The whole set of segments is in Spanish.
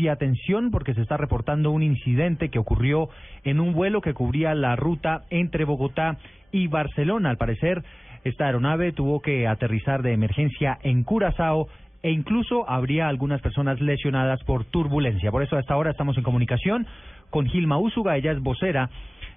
Sí, atención porque se está reportando un incidente que ocurrió en un vuelo que cubría la ruta entre Bogotá y Barcelona. Al parecer, esta aeronave tuvo que aterrizar de emergencia en Curazao e incluso habría algunas personas lesionadas por turbulencia. Por eso hasta ahora estamos en comunicación con Gilma Úsuga, ella es vocera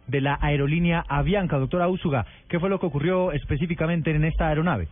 de la aerolínea Avianca. Doctora Úsuga, ¿qué fue lo que ocurrió específicamente en esta aeronave?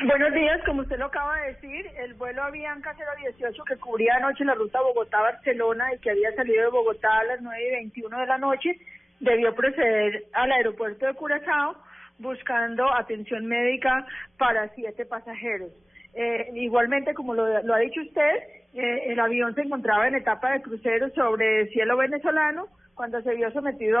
Buenos días, como usted lo acaba de decir, el vuelo Avianca 018 que cubría anoche la ruta Bogotá-Barcelona y que había salido de Bogotá a las 9 y 21 de la noche, debió proceder al aeropuerto de Curazao buscando atención médica para siete pasajeros. Eh, igualmente, como lo, ha dicho usted, eh, el avión se encontraba en etapa de crucero sobre cielo venezolano cuando se vio sometido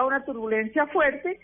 a una turbulencia fuerte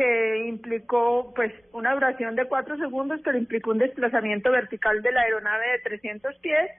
que implicó pues una duración de cuatro segundos, pero implicó un desplazamiento vertical de la aeronave de 300 pies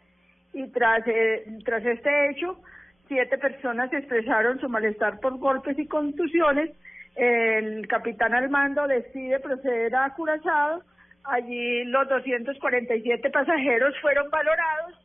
y tras, eh, tras este hecho, siete personas expresaron su malestar por golpes y contusiones. El capitán al mando decide proceder a Curazao. Allí los 247 pasajeros fueron valorados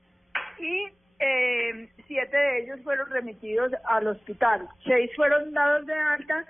y eh, siete de ellos fueron remitidos al hospital. Seis fueron dados de alta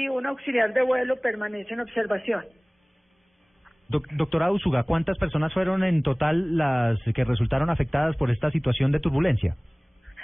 y un auxiliar de vuelo permanece en observación. doctora Usuga, ¿cuántas personas fueron en total las que resultaron afectadas por esta situación de turbulencia?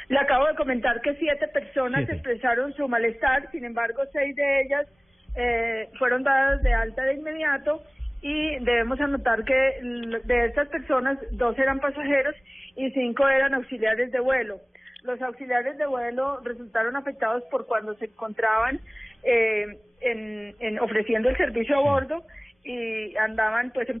Le acabo de comentar que siete personas expresaron su malestar, sin embargo, seis de ellas eh, fueron dadas de alta de inmediato y debemos anotar que de estas personas, dos eran pasajeros y cinco eran auxiliares de vuelo. Los auxiliares de vuelo resultaron afectados por cuando se encontraban eh, en, ofreciendo el servicio a bordo y andaban pues en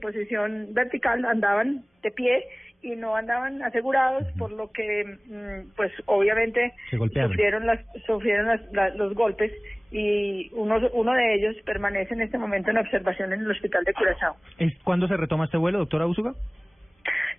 posición vertical, andaban de pie y no andaban asegurados, por lo que mm, pues obviamente sufrieron las sufrieron los golpes y uno uno de ellos permanece en este momento en observación en el hospital de Curazao. ¿Cuándo se retoma este vuelo, doctora Usuga?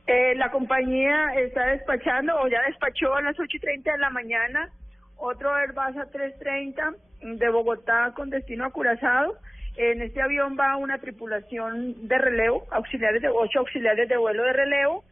Eh, la compañía está despachando o ya despachó a las ocho y treinta de la mañana otro Airbus A330 de Bogotá con destino a Curazao. En este avión va una tripulación de relevo, auxiliares de ocho auxiliares de vuelo de relevo.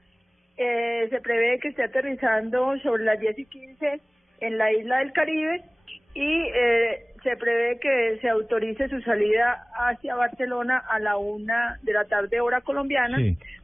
Eh, se prevé que esté aterrizando sobre las 10 y 15 en la isla del Caribe y eh, se prevé que se autorice su salida hacia Barcelona a la una de la tarde hora colombiana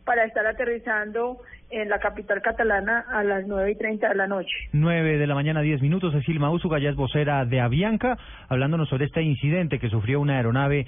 para estar aterrizando en la capital catalana a las nueve y treinta de la noche. Nueve de la mañana, diez minutos. Cecil Maúzuga ya es vocera de Avianca, hablándonos sobre este incidente que sufrió una aeronave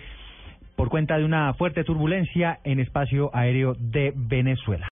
por cuenta de una fuerte turbulencia en espacio aéreo de Venezuela.